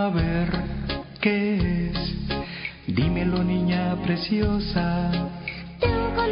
saber qué es. Dímelo, niña preciosa. Tengo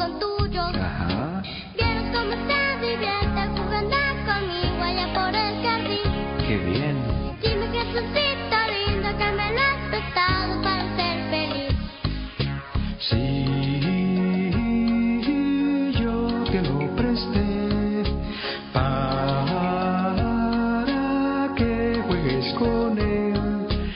son tuyos. Ajá. Vieron cómo se divierte jugando conmigo allá por el jardín. Qué bien. Dime Jesucito lindo que me lo has prestado para ser feliz. Sí, yo te lo presté para que juegues con él.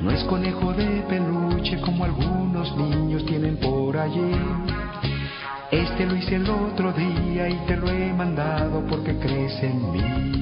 No es conejo de peluche como algunos niños tienen por allí. Este lo hice el otro día y te lo he mandado porque crees en mí.